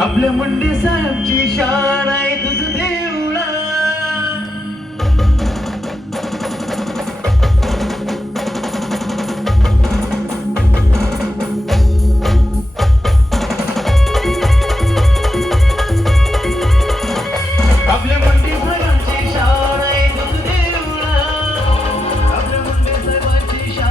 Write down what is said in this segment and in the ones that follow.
आपल्या मुंडे साहेबची शाळा आहे तुझं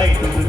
light.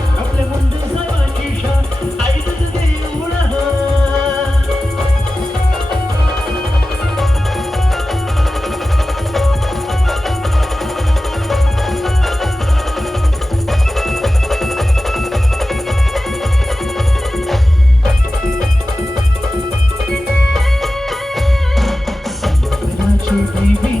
जीवी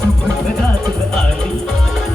सुखदात आली.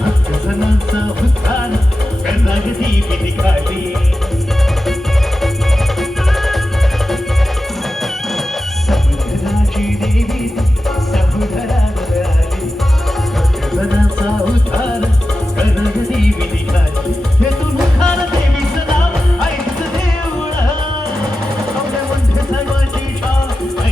भक्तजनांचा